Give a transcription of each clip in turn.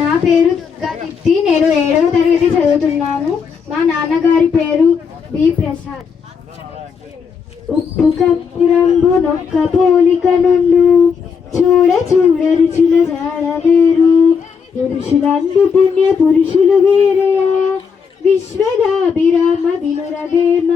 నా పేరు దుర్గాదీప్తి. నేను ఏడవ తరగతి చదువుతున్నాను. మా నాన్నగారి పేరు బి ప్రసాద్. ఉప్పు కప్పు రంగు నొక్క పోలిక నుండు చూడ చూడ రుచుల జాడ వేరు. పురుషులందు పుణ్య పురుషులు వేరయా. విశ్వదాభిరామ వినురవేమ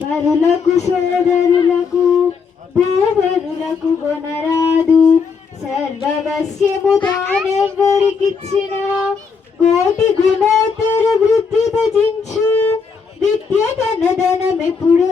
పరులకు సోదరులకు భూవరులకు సర్వమస్యము సర్వవస్యము తానెవ్వరికిచ్చిన కోటి గుణోత్తర వృత్తి భజించు. విద్య తనదనమెప్పుడు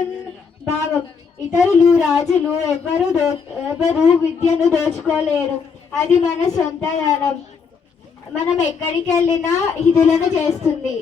భావం. ఇతరులు రాజులు ఎవ్వరు దో ఎవరు విద్యను దోచుకోలేరు. అది మన సొంత ధనం మనం ఎక్కడికి వెళ్ళినా ఇదులను చేస్తుంది.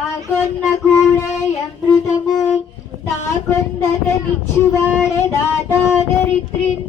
ఆ కొన్న కూడే అమృతము తాకొందతనిచ్చువాడే దాతా దరిద్రిన్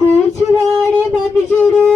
కూర్చువాడే మనుజుడు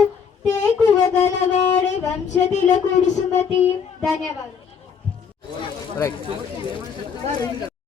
తేకువ గలవాడే వంశతిల కుడుసుమతి ధన్యవాదాలు.